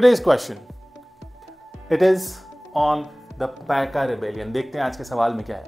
Today's question it is on the Paika rebellion देखते हैं आज के सवाल में क्या है।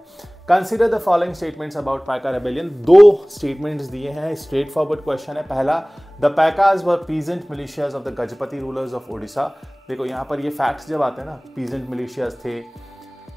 Consider the following statements about Paika rebellion दो स्टेटमेंट्स दिए हैं स्ट्रेट फॉरवर्ड क्वेश्चन है। पहला the Paikas were peasant militias of the Gajapati rulers of Odisha देखो यहाँ पर ये फैक्ट्स जब आते हैं ना पीजेंट मिलिशियाज थे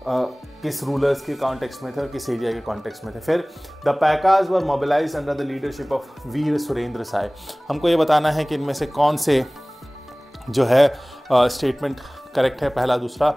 Uh, किस रूलर्स के कॉन्टेक्स्ट में थे और किस एरिया के कॉन्टेक्स्ट में थे। फिर the Paikas were mobilize under the leadership of Veer Surendra Sai हमको ये बताना है कि इनमें से कौन से जो है स्टेटमेंट करेक्ट है पहला दूसरा।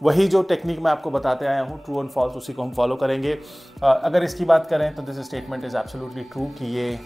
वही जो टेक्निक मैं आपको बताते आया हूँ ट्रू एंड फॉल्स उसी को हम फॉलो करेंगे। uh, अगर इसकी बात करें तो this statement is absolutely true कि ये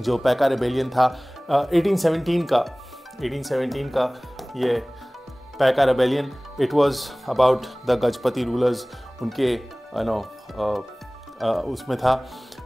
जो पैका रेबेलियन था uh, 1817 का 1817 का ये Paika rebellion it was about the Gajapati rulers उनके नो उसमें था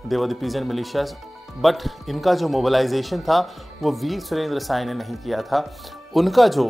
they were the peasant militias but इनका जो मोबलाइजेशन था, वो वीर सुरेंद्र साय ने नहीं किया था। उनका जो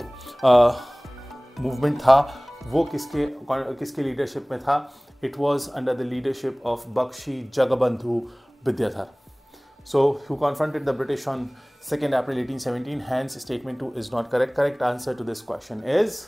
मूवमेंट था, वो किसके किसके लीडरशिप में था? It was under the leadership of Bakshi Jagabandhu Vidyadhar so you confronted the British on second April eighteen seventeen hence statement two is not correct correct answer to this question is